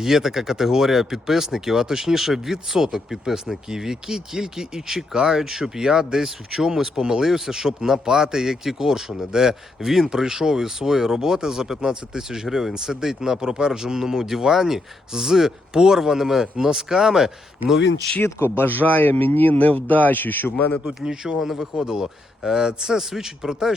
Є така категорія підписників, а точніше відсоток підписників, які тільки і чекають, щоб я десь в чомусь помилився, щоб напати, як ті коршуни, де він прийшов із своєї роботи за 15 тисяч гривень, сидить на пропердженому дивані з порваними носками. Ну він чітко бажає мені невдачі, щоб в мене тут нічого не виходило. Е, Це свідчить про те,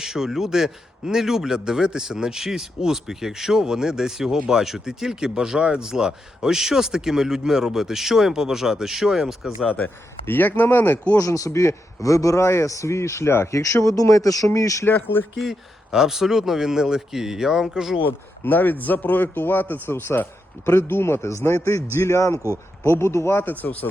що люди не люблять дивитися на чийсь успіх, якщо вони десь його бачать, і тільки бажають зла. Ось що з такими людьми робити? Що їм побажати, що їм сказати? Як на мене, кожен собі вибирає свій шлях. Якщо ви думаєте, що мій шлях легкий, абсолютно він не легкий. Я вам кажу, от навіть запроектувати це все, придумати, знайти ділянку, побудувати це все.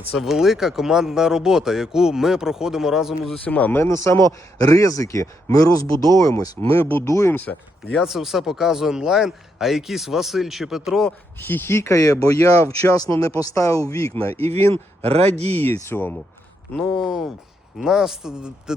Це велика командна робота, яку ми проходимо разом з усіма. Ми несемо ризики, ми розбудовуємось, ми будуємося. Я це все показую онлайн. А якийсь Василь чи Петро хіхікає, бо я вчасно не поставив вікна, і він радіє цьому. Ну, нас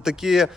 такі.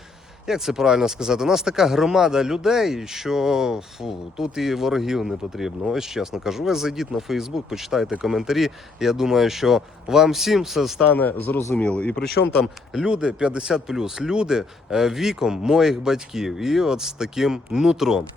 Як це правильно сказати? У нас така громада людей, що фу, тут і ворогів не потрібно. Ось чесно кажу. Ви зайдіть на Фейсбук, почитайте коментарі. Я думаю, що вам всім все стане зрозуміло. І причому там люди 50 люди е, віком моїх батьків, і от з таким нутром.